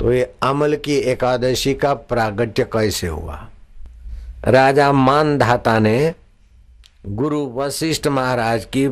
तो ये अमल की एकादशी का प्रागट्य कैसे हुआ? राजा मानधाता ने गुरु वशिष्ठ महाराज की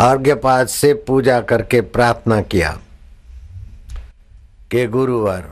अर्घ्यपात से पूजा करके प्रार्थना किया कि गुरुवर,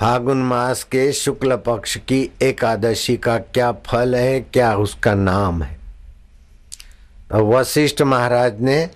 फागुन मास के शुक्ल पक्ष की एकादशी का क्या फल है, क्या उसका नाम है? वशिष्ठ महाराज ने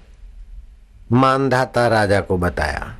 मानधाता राजा को बताया।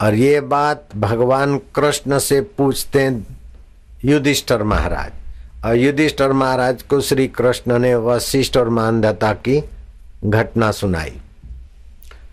और ये बात भगवान कृष्ण से पूछते युधिष्ठर महाराज। और युधिष्ठर महाराज को श्री कृष्ण ने वशिष्ठ और मानधाता की घटना सुनाई।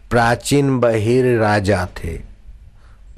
प्राचीन बहिर राजा थे।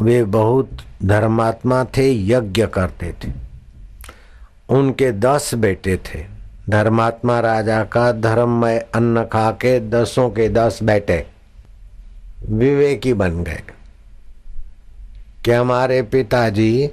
वे बहुत धर्मात्मा थे, यज्ञ करते थे। उनके दस बेटे थे। धर्मात्मा राजा का धर्ममय अन्न खा के दसों के दस बेटे विवेकी बन गए। कि हमारे पिताजी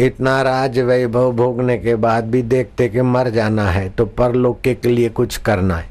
इतना राज वैभव भोगने के बाद भी देखते कि मर जाना है तो परलोक के लिए कुछ करना है।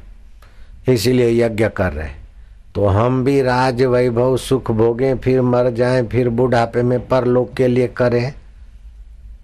इसीलिए यज्ञ कर रहे। तो हम भी राज वैभव सुख भोगें, फिर मर जाएँ, फिर बुढ़ापे में परलोक के लिए करें।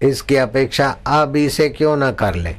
इसकी अपेक्षा अब इसे क्यों ना कर ले?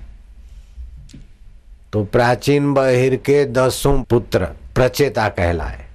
तो प्राचीन बहिर के दसों पुत्र प्रचेता कहलाए।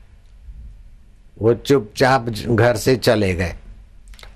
वो चुपचाप घर से चले गए।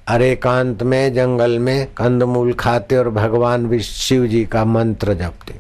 अरे एकांत में, जंगल में कंदमूल खाते और भगवान शिव जी का मंत्र जपते।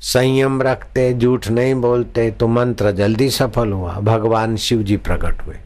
संयम रखते, झूठ नहीं बोलते तो मंत्र जल्दी सफल हुआ। भगवान शिव जी प्रकट हुए।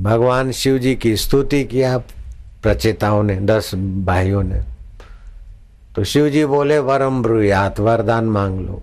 भगवान शिव जी की स्तुति किया। प्रचेताओं ने, दस भाइयों ने तो शिव जी बोले, वरम ब्रुयात, वरदान मांग लो।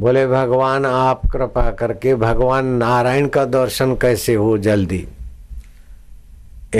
बोले, भगवान, आप कृपा करके भगवान नारायण का दर्शन कैसे हो जल्दी?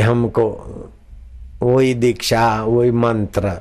हमको वही दीक्षा, वही मंत्र,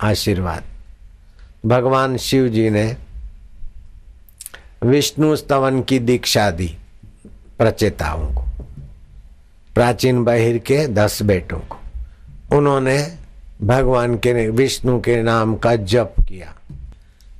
आशीर्वाद। भगवान शिव जी ने विष्णु स्तवन की दीक्षा दी प्रचेताओं को, प्राचीन बहिर के दस बेटों को। उन्होंने भगवान के विष्णु के नाम का जप किया।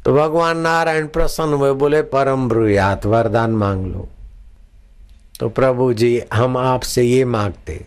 तो भगवान नारायण प्रसन्न हुए, बोले, परम ब्रुयात, वरदान मांग लो। तो प्रभु जी, हम आपसे ये मांगते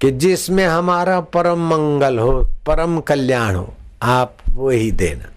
कि जिसमें हमारा परम मंगल हो, परम कल्याण हो, आप वो ही देना।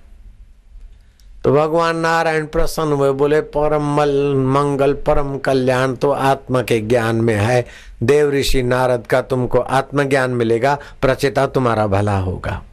तो भगवान नारायण प्रसन्न हुए, बोले, परम मल, मंगल, परम कल्याण तो आत्मा के ज्ञान में है। देव ऋषि नारद का तुमको आत्मज्ञान मिलेगा, प्रचेता तुम्हारा भला होगा।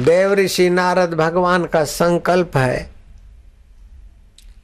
देव ऋषि नारद भगवान का संकल्प है।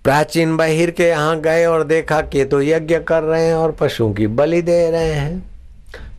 प्राचीन बहिर के यहाँ गए और देखा कि तो यज्ञ कर रहे हैं और पशुओं की बलि दे रहे हैं।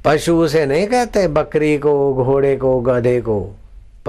पशु उसे नहीं कहते, बकरी को, घोड़े को, गधे को।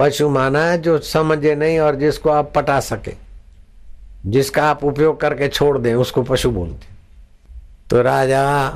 पशु माना है जो समझे नहीं और जिसको आप पटा सके। जिसका आप उपयोग करके छोड़ दें, उसको पशु बोलते तो राजा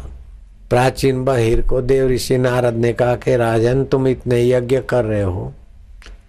प्राचीन बहिर को देव ऋषि नारद ने कहा कि, राजन, तुम इतने यज्ञ कर रहे हो,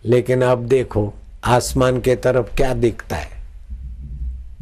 लेकिन अब देखो, आसमान के तरफ़ क्या दिखता है?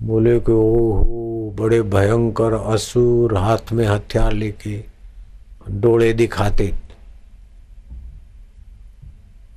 बोले कि, ओहो, बड़े भयंकर असुर हाथ में हथियार लेके डोले दिखाते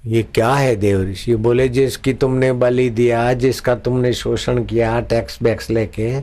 ये क्या है देव ऋषि? बोले, जिसकी तुमने बलि दिया, जिसका तुमने शोषण किया टैक्स बैक्स लेके,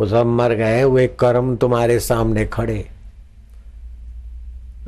वो सब मर गए, वे कर्म तुम्हारे सामने खड़े।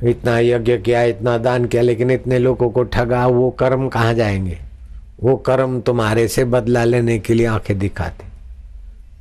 इतना यज्ञ किया, इतना दान किया, लेकिन इतने लोगों को ठगा, वो कर्म कहाँ जाएँगे? वो कर्म तुम्हारे से बदला लेने के लिए आँखें दिखाते।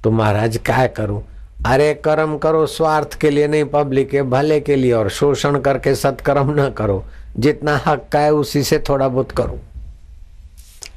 तो महाराज, क्या करूँ? अरे, कर्म करो, स्वार्थ के लिए नहीं पब्लिक के, भले के लिए, और शोषण करके सत्कर्म न करो। जितना हक का है उसी से थोड़ा बहुत करो।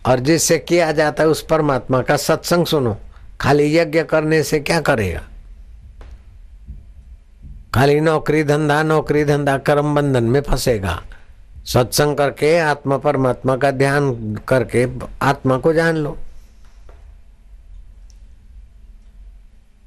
और जिससे किया जाता है उस परमात्मा का सत्संग सुनो। खाली यज्ञ करने से क्या करेगा? खाली नौकरी धंधा नौकरी धंधा, कर्म बंधन में फंसेगा। सत्संग करके आत्मा परमात्मा का ध्यान करके आत्मा को जान लो।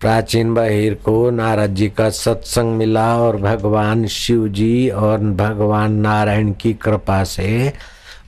प्राचीन बहिर को नारद जी का सत्संग मिला और भगवान शिव जी और भगवान नारायण की कृपा से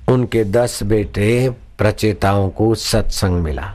उनके दस बेटे प्रचेताओं को सत्संग मिला।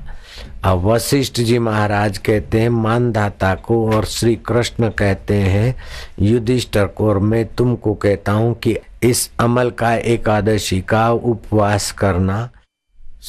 अब वशिष्ठ जी महाराज कहते हैं, मानदाता को और श्री कृष्ण कहते हैं, युधिष्ठर को और मैं तुमको कहता हूँ कि इस अमल का एकादशी का उपवास करना,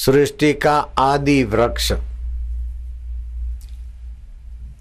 सृष्टि का आदि वृक्ष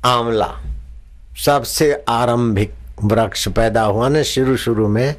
आंवला। सबसे आरंभिक वृक्ष पैदा हुआ ना शुरू शुरू में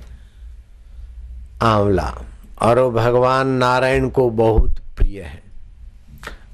आंवला। और वो भगवान नारायण को बहुत प्रिय है।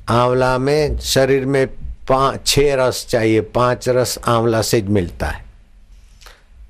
आंवला में शरीर में पाँच छह रस चाहिए, पाँच रस आंवला से मिलता है।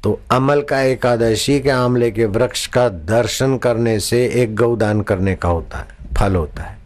तो अमल का एकादशी के आंवले के वृक्ष का दर्शन करने से एक गौदान करने का होता है, फल होता है।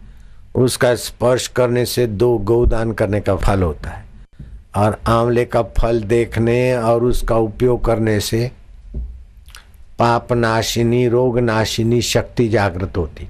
उसका स्पर्श करने से दो गौदान करने का फल होता है। और आंवले का फल देखने और उसका उपयोग करने से पाप नाशिनी, रोग नाशिनी शक्ति जागृत होती।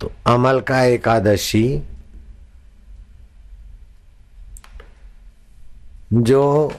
तो अमल का एकादशी जो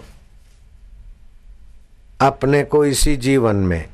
अपने को इसी जीवन में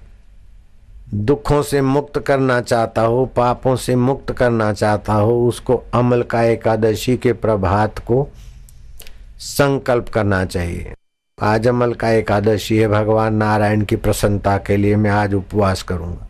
दुखों से मुक्त करना चाहता हो, पापों से मुक्त करना चाहता हो, उसको अमल का एकादशी के प्रभात को संकल्प करना चाहिए। आज अमल का एकादशी है, भगवान नारायण की प्रसन्नता के लिए मैं आज उपवास करूँगा।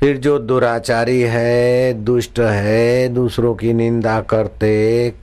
फिर जो दुराचारी है, दुष्ट है, दूसरों की निंदा करते,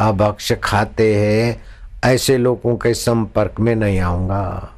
अभक्ष खाते हैं, ऐसे लोगों के संपर्क में नहीं आऊँगा।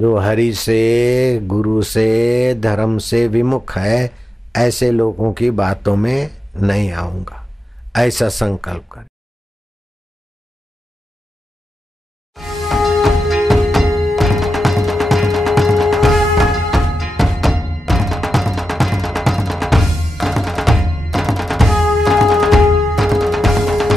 जो हरि से, गुरु से, धर्म से विमुख है, ऐसे लोगों की बातों में नहीं आऊँगा। ऐसा संकल्प करें।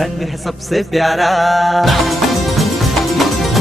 रंग है सबसे प्यारा।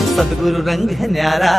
सदगुरु रंग है न्यारा।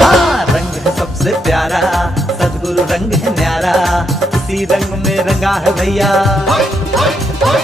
हाँ, रंग है सबसे प्यारा। सदगुरु रंग है न्यारा। इसी रंग में रंगा है भैया।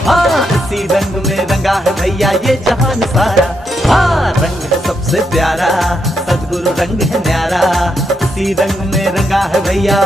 हाँ इसी रंग में रंगा है भैया ये जहान सारा। हाँ रंग है सबसे प्यारा। सदगुरु रंग है न्यारा। इसी रंग में रंगा है भैया।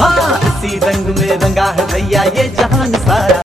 हाँ इसी रंग में रंगा है भैया ये जहान सारा।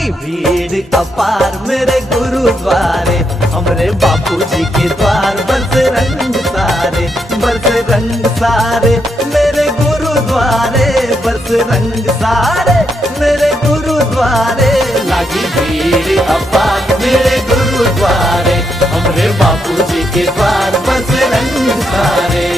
हालाँकि भीड़ अपार मेरे गुरुद्वारे हमरे बापूजी के द्वार बरस रंग सारे, बरस रंग सारे, मेरे गुरुद्वारे बरस रंग सारे, मेरे गुरुद्वारे लागी भीड़ अपार मेरे गुरुद्वारे हमरे बापूजी के द्वार बरस रंग सारे।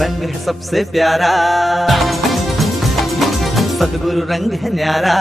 रंग है सबसे प्यारा, सदगुरु रंग है न्यारा।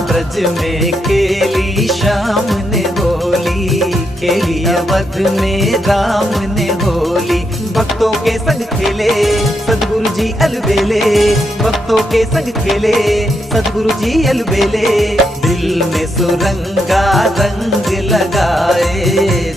ब्रज में खेली शाम ने होली खेली अवध में राम ने होली भक्तों के संग खेले, सदगुरु जी अलबेले। भक्तों के संग खेले, सदगुरु जी अलबेले। दिल में सुरंगा रंग लगाए,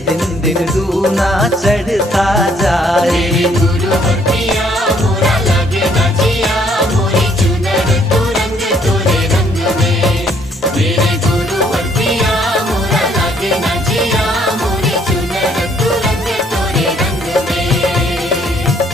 दिन दिन दूना चढ़ता जाए। गुरु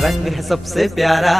रंग है सबसे प्यारा,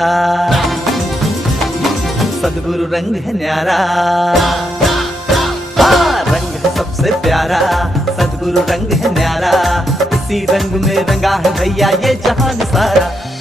सदगुरु रंग है न्यारा। रंग है सबसे प्यारा, सदगुरु रंग है न्यारा। इसी रंग में रंगा है भैया ये जहान सारा।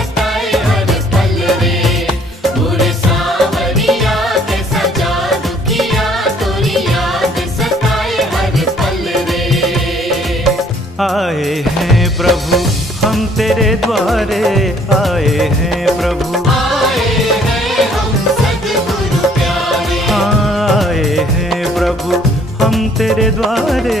द्वारे आए हैं प्रभु। आए हैं हम सद्गुरु प्यारे। आए हैं प्रभु। हम तेरे द्वारे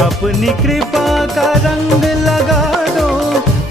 अपनी कृपा का रंग लगा दो।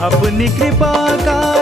अपनी कृपा का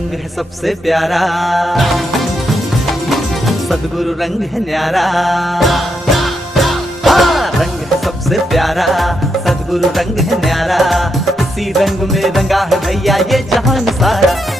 रंग है सबसे प्यारा। सदगुरु रंग है न्यारा। हाँ, रंग है सबसे प्यारा। सदगुरु रंग है न्यारा। इसी रंग में रंगा है भैया ये जहान सारा।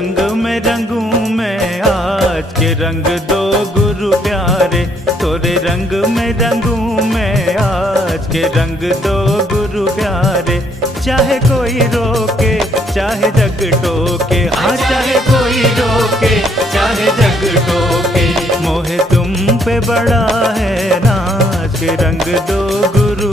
रंग में रंगू मैं आज के रंग दो गुरु प्यारे। तोरे रंग में रंगू मैं आज के रंग दो गुरु प्यारे। चाहे कोई रोके, चाहे जग टोके। हाँ चाहे कोई रोके, चाहे जग टोके। मोहे तुम पे बड़ा है नाच के रंग दो गुरु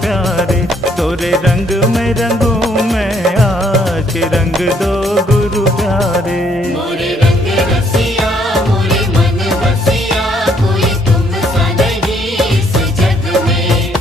प्यारे। तोरे रंग में रंगू के रंग दो गुरु प्यारे। मोरे रंग रसिया मोरे मन बसिया कोई तुम सा नहीं इस जग में।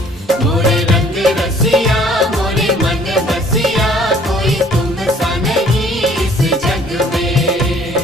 मोरे रंग रसिया मोरे मन बसिया कोई तुम सा नहीं इस जग में।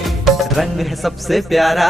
रंग है सबसे प्यारा।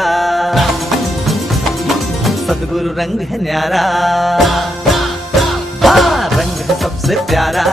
सदगुरु रंग है न्यारा। हाँ, रंग है सबसे प्यारा।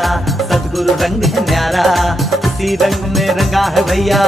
सदगुरु रंग है न्यारा। इसी रंग में रंगा है भैया।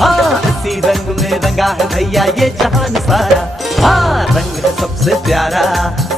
हाँ इसी रंग में रंगा है भैया, ये जहान सारा। हाँ रंग है सबसे प्यारा।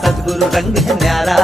सदगुरु रंग है न्यारा।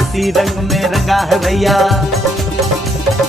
इसी रंग में रंगा है भैया।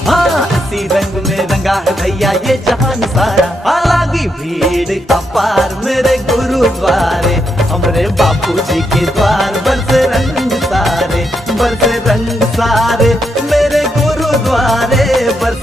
हाँ इसी रंग में रंगा है भैया, ये जहान सारा। हालाँकि भीड़ अपार मेरे गुरुद्वारे। हमरे बापू जी के द्वार, बरसे रंग सारे, बरसे रंग सारे।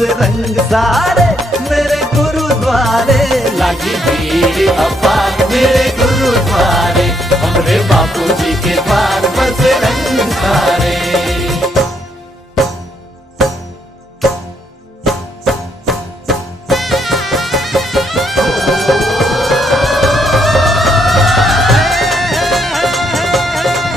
रंग सारे मेरे गुरुद्वारे। लागी भीड़ अपार मेरे गुरुद्वारे, हमरे बापू जी के पार बस रंग सारे।